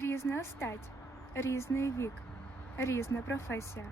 Різна стать, різний вік, різна професія,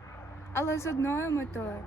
але з одною метою.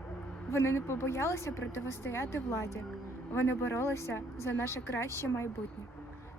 Вони не побоялися противостояти владі, вони боролися за наше краще майбутнє.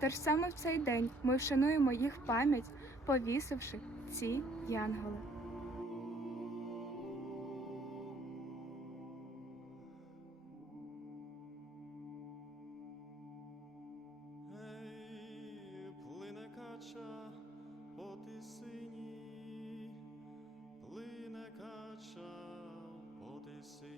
Тож саме в цей день ми вшануємо їх пам'ять, повісивши ці янголи.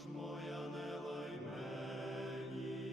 Ж моя не лай мені,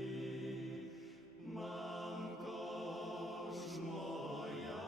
мамко ж моя,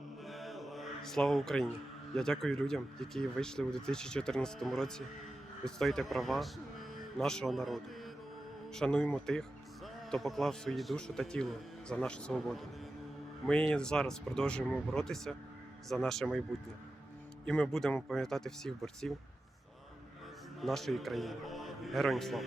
не лай Слава Україні! Я дякую людям, які вийшли у 2014 році відстояти права нашого народу. Шануємо тих, хто поклав свою душу та тіло за нашу свободу. Ми зараз продовжуємо боротися за наше майбутнє, і ми будемо пам'ятати всіх борців нашої країни. Героям слава!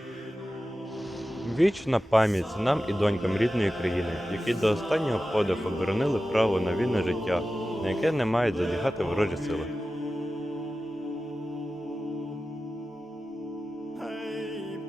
Вічна пам'ять нам і донькам рідної країни, які до останнього подиху боронили право на вільне життя, на яке не мають задягати ворожі сили.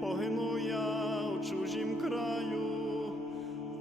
Погину я у чужім краю,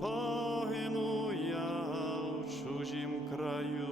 погину я у чужім краю.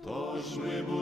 Хто ж ми буде